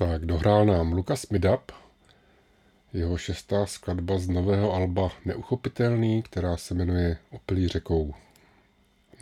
Tak dohrál nám Lukas Midap, jeho šestá skladba z nového alba Neuchopitelný, která se jmenuje Opilý řekou.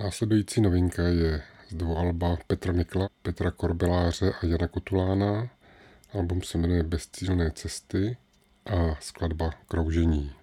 Následující novinka je z dvou alba Petra Nikla, Petra Korbeláře a Jana Kutulána. Album se jmenuje Bezcílné cesty a skladba Kroužení.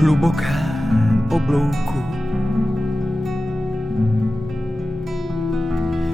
Hlubokém oblouku.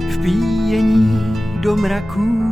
Vpíjení do mraků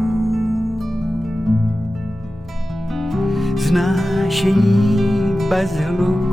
znášení bez hluku.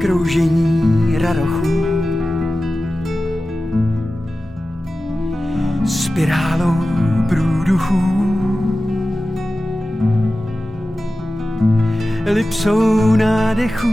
kroužení radochů. Spirálou průduchů. Lipsou nádechů.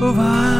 Oválem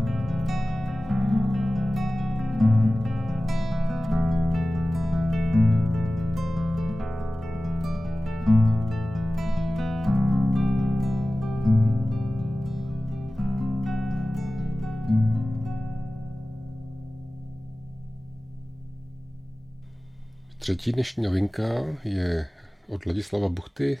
Třetí dnešní novinka je od Ladislava Buchty,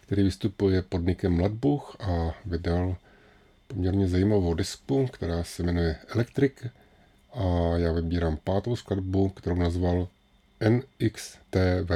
který vystupuje pod nikem Mladbuch a vydal poměrně zajímavou disku, která se jmenuje Electric a já vybírám pátou skladbu, kterou nazval NXTV.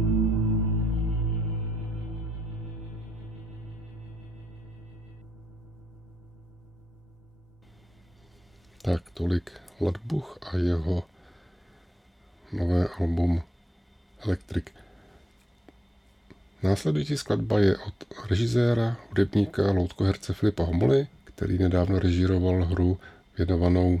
Následující skladba je od režiséra, hudebníka, loutkoherce Filipa Homoly, který nedávno režíroval hru věnovanou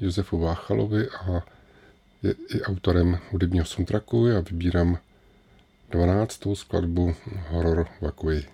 Josefu Váchalovi a je i autorem hudebního soundtracku. Já vybírám 12. skladbu Horror Vakui.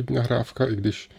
Archivní nahrávka, i když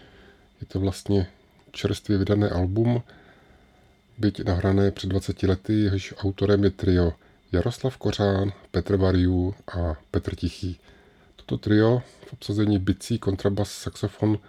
je to vlastně čerstvě vydané album, byť nahrané před 20 lety, jehož autorem je trio Jaroslav Kořán, Petr Variu a Petr Tichý. Toto trio v obsazení bicí, kontrabas, saxofon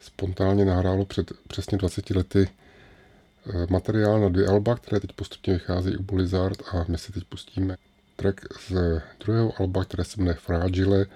spontánně nahrálo před přesně 20 lety eh, materiál na dvě alba, které teď postupně vycházejí u Blizzard a my si teď pustíme track z druhého alba, které se jmenuje Fragile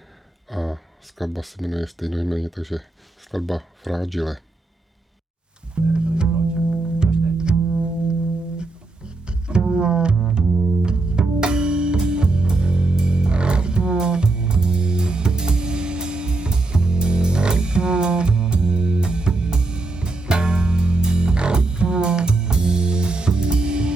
a skladba se jmenuje stejnojmenně, takže skladba Fragile. Thank you.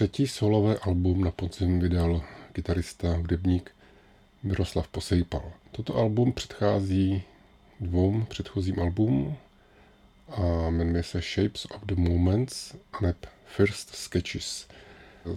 Třetí solové album na podzim vydal kytarista, hudebník Miroslav Posejpal. Toto album předchází dvou předchozím albumům a jmenuje se Shapes of the Moments a neb First Sketches.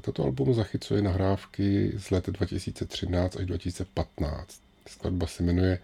Toto album zachycuje nahrávky z let 2013 až 2015. Skladba se jmenuje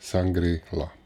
Sangri-La. Tak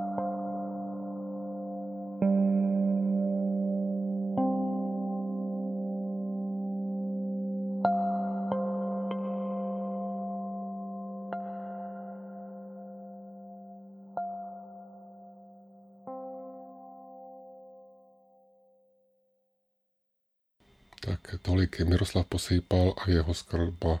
tolik Miroslav Posejpal a jeho skladba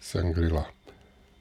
Sangrila.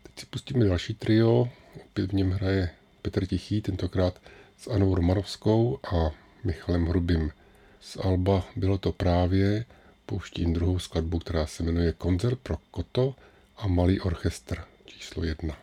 Teď si pustíme další trio, opět v něm hraje Petr Tichý, tentokrát s Anou Romanovskou a Michalem Hrubým. Z Alba bylo to právě, pouštím druhou skladbu, která se jmenuje Koncert pro koto a malý orchestr číslo jedna.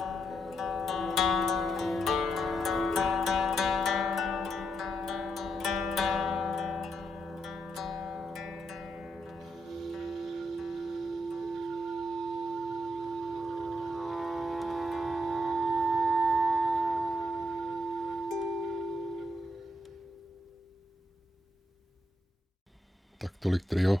Tolik trio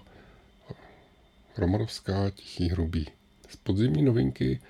Romanovská Tichý hrubý. Z podzimní novinky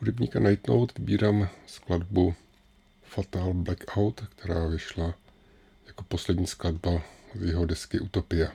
hudebníka Night Note vybírám skladbu Fatal Blackout, která vyšla jako poslední skladba z jeho desky Utopia.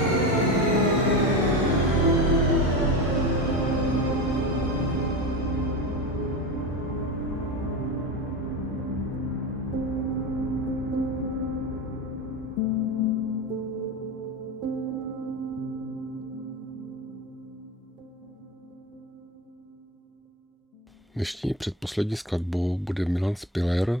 Předposlední skladbou bude Milan Spiller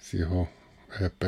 z jeho EP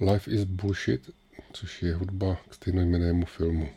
Life is Bullshit, což je hudba k stejnojmenému filmu.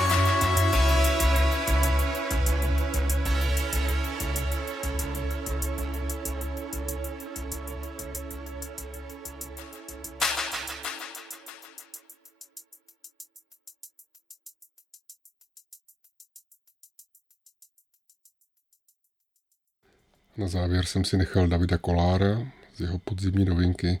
Na závěr jsem si nechal Davida Kolára z jeho podzimní novinky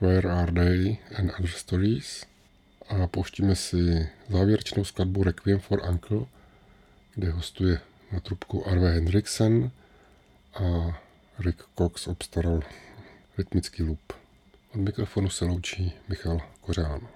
Where Are They and Other Stories a pouštíme si závěrečnou skladbu Requiem for Uncle, kde hostuje na trubku Arve Hendriksen a Rick Cox obstaral rytmický loop. Od mikrofonu se loučí Michal Kořán.